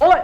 โอ้ย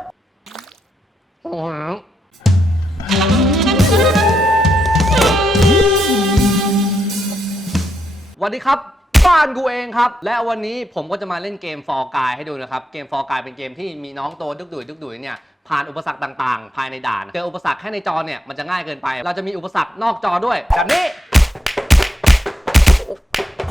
สวัสดีครับ บ้านกูเองครับ และวันนี้ผมก็จะมาเล่นเกมฟอร์กายให้ดูนะครับ เกมฟอร์กายเป็นเกมที่มีน้องโตดุกดุยดุกดุยเนี่ยผ่านอุปสรรคต่างๆ ภายในด่าน เจออุปสรรคแค่ในจอเนี่ยมันจะง่ายเกินไป เราจะมีอุปสรรคนอกจอด้วยแบบนี้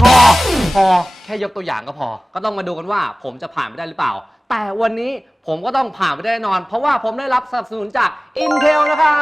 พอ พอ แค่ยกตัวอย่างก็พอ ก็ต้องมาดูกันว่าผมจะผ่านไปได้หรือเปล่า แต่วันนี้ ผมก็ต้องผ่านไปได้แน่นอน เพราะว่าผมได้รับสนับสนุนจาก Intel นะครั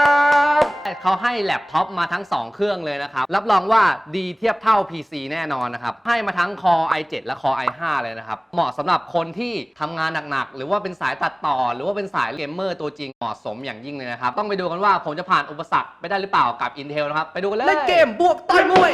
บเขาให้แล็ปท็อปมาทั้ง 2 เครื่องเลยนะครับ รับรองว่าดีเทียบเท่า PC แน่นอนนะครับ ให้มาทั้ง Core i7 และ Core i5 เลยนะครับ เหมาะสำหรับคนที่ทำงานหนักๆ หรือว่าเป็นสายตัดต่อ หรือว่าเป็นสายเกมเมอร์ตัวจริงเหมาะสมอย่างยิ่งเลยนะครับ ต้องไปดูกันว่าผมจะผ่านอุปสรรคไปได้หรือเปล่ากับ Intel นะครับ ไปดูกันเลย เล่นเกมบวกต่อยมวย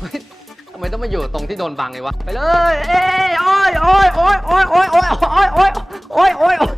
เฮ้ยทำไมต้องมาอยู่ตรงที่โดนบังเลยวะ ไปเลยเอ้ยโอ้ยโอ้ยโอ้ยโอ้ยโอ้ยโอ้ยโอ้ยโอ้ยโอ้ยโอ้ยโอ้ย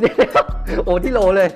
เดี๋ยวโอ้ที่โหลเลย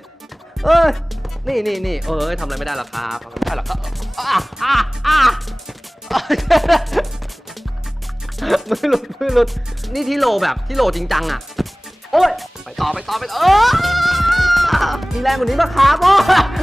เอ้ย นี่นี่นี่เอ้ยทำอะไรไม่ได้หรอกครับทำอะไรไม่ได้หรอกครับอะอะอะมือหลุดมือหลุด นี่ที่โลแบบที่โลจริงจังอะ โอ้ย ไปต่อไปต่อไปเออ มีแรงกว่านี้ปะครับอ้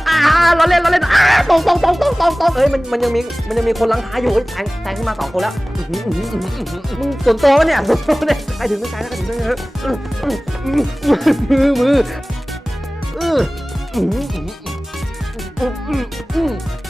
อ่าเราเล่นเราเล่นอ่าตรงตรงตรงตรงตรงตรงเอ้ยมันมันยังมีมันยังมีคนลังท้ายอยู่เอ้ยแทงแทงขึ้นมาสองคนแล้วมึงส่วนตัวปะเนี่ยส่วนตัวเนี่ยใครถึงไม่ใครแล้วถึงไม่ใครมือมือเออ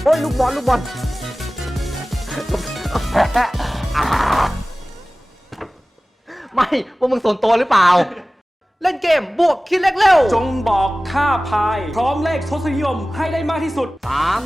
โอ้ยลูกบอลลูกบอลไม่ว่ามึงส่วนตัวหรือเปล่า เล่นเกมบวกคิดเลขเร็วจงบอกค่าพาย พร้อมเลขทศนิยมให้ได้มากที่สุด สาม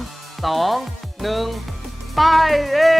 สองหนึ่งไปเอ้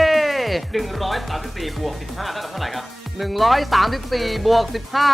134บวก15เท่ากับเท่าไหร่ครับ หนึ่งร้อยสามสิบสี่บวกสิบห้า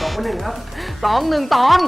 สองคนหนึ่งครับสองหนึ่งสอง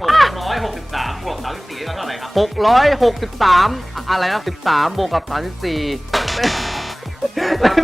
663บวก34เท่าไหร่ครับหกร้อยหกสิบสามอะไรนะสิบสามบวกกับสามสิบสี่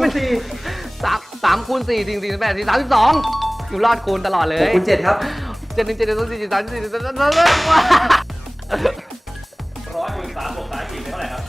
ไม่สี่สามสามคูณสี่สี่สี่สิบแปดสี่สามสิบสอง อยู่รอดคูณตลอดเลยคุณเจ็ดครับเจ็ดหนึ่งเจ็ดหนึ่งสองสี่สี่สามสี่สี่163บวก34เป็นเท่าไหร่ครับ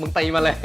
มึงตีมาเลย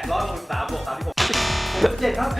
863บวก36เจ็ดครับ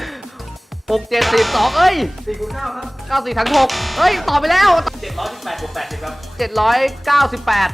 หกเจ็ดสิบสองเอ้ยสี่คูณเก้าครับเก้าสี่ถังหกเฮ้ยตอบไปแล้ว718บวก80ครับเจ็ดร้อยเก้าสิบแปด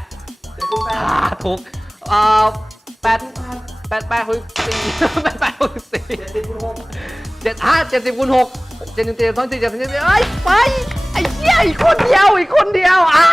เจ็ดคูณแปดอ่าถูกเอ่อแปด แปด แปดคูณสี่แปดแปดคูณสี่เจ็ดสิบคูณหกเจ็ดห้าเจ็ดสิบคูณหกเจ็ดหนึ่งเจ็ดสองสี่เจ็ดสี่เจ็ดเอ้ยไปไอ้เหี้ยอีกคนเดียวอีกคนเดียวอะ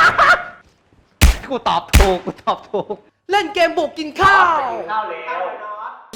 กูตอบถูกกูตอบถูก เล่นเกมบุกกินข้าวข้าวแล้ว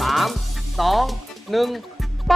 สามสองหนึ่งไป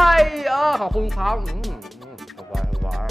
เออขอบคุณครับอืมสบายสบาย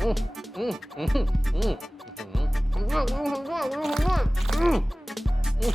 อืมอืมอืมอืมอืมอืมอืมอืมอืมอืม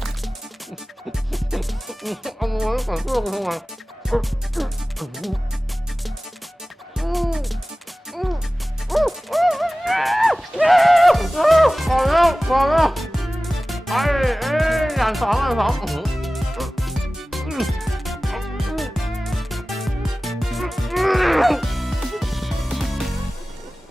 เอามือก่อนเพื่อนทำไมอืมอืมอืมอืมพอแล้วพอแล้วไอ้เอ้ยอย่างสองอย่างสองอื้อหือ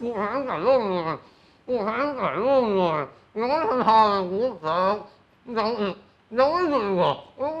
กูหางไก่ร่มเลยกูหางไก่ร่มเลยยังไม่ทันทานเลยกูสาวยังอีก ยังไม่หยุดอีกเหรออื้อ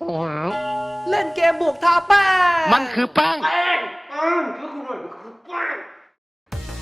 หือเล่นเกมบวกทาแป้งมันคือแป้ง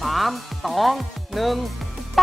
สามสองหนึ่งไป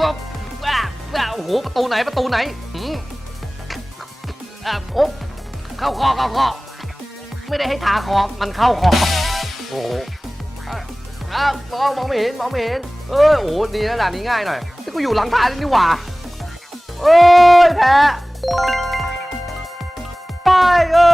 วับว้าวว้าวโอ้โห ประตูไหน ประตูไหนหืมอะโอ๊บเข้าคอเข้าคอไม่ได้ให้ทาคอ มันเข้าคอ โอ้โห อะอะมองมองไม่เห็นมองไม่เห็น เอ้ยโอ้ดีนะด่านนี้ง่ายหน่อยที่กูอยู่หลังท้ายนี่หว่าเอ้ยแพ้ไปเอ้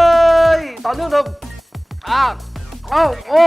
ยต่อเนื่องเถอะอะเอ้าโอ้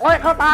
โอ้ยเข้าตา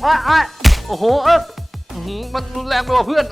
โอ้ยไอ้ยโอ้โหเอออื้อหือมันรุนแรงไปกว่าเพื่อน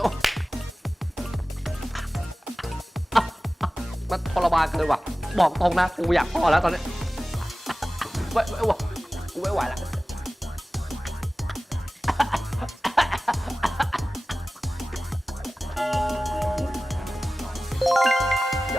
มันทรมานเกินว่ะ บอกตรงนะ กูอยากพอแล้วตอนนี้ไม่ไม่ไหวกูไม่ไหวแล้ว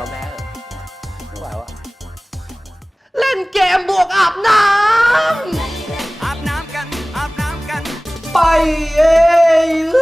อมแพ้เถอะไม่ไหววะเล่นเกมบวกอาบน้ำอาบน้ำกันอาบน้ำกัน ไปเอ้ยโ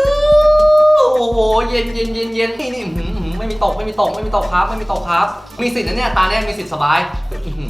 อ้โหเย็นเย็นเย็นเย็นนี่นี่อื้อหือไม่มีตกไม่มีตกไม่มีตกครับ ไม่มีตกครับ มีสิทธิ์นะเนี่ยตาเนี่ยมีสิทธิ์สบายอื้อหือ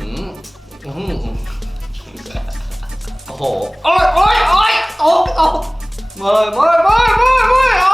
อื้อหือโอ้โหโอ้ยโอ้ยโอ้ยตกตกเมื่อยเมื่อยเมื่อยเมื่อยเมื่อยเอา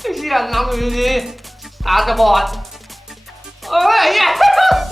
ไอ้เชี่ยน้ำอยู่ดีๆตาจะบอด เอ้ยเหี้ย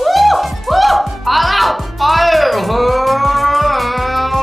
วู้วู้มาแล้วไปเฮ้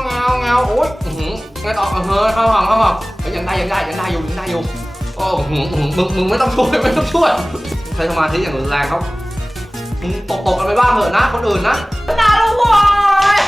ยเงาเงาโอ้ยอื้อหือไงต่อเฮ้ยเข้าห้องเข้าห้องเฮ้ยยังได้ยังได้ยังได้อยู่ยังได้อยู่โอ้โหมึงมึงมึงไม่ต้องช่วยไม่ต้องช่วยใช้สมาธิอย่างรุนแรงครับมึงตกตกกันไปบ้างเถอะนะคนอื่นนะน่ารู้วาย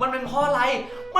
มันเป็นเพราะอะไร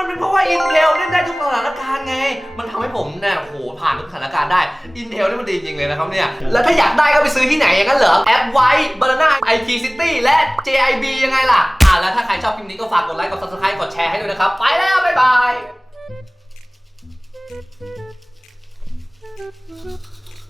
มันเป็นเพราะว่า Intel เล่นได้ทุกสถานการณ์ไง มันทำให้ผมเนี่ยโอ้โหผ่านทุกสถานการณ์ได้ Intel นี่มันดีจริงเลยนะครับเนี่ย แล้วถ้าอยากได้ก็ไปซื้อที่ไหนอย่างนั้นเหรอ แอปไว้ Banana IT City และ JIB ยังไงล่ะ อ่าแล้วถ้าใครชอบคลิปนี้ก็ฝากกดไลค์ กด subscribe กดแชร์ให้ด้วยนะครับ ไปแล้ว บ๊ายบาย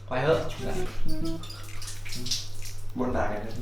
ไปเถอะบนด่ากันเลย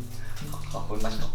ขอบคุณมากครับ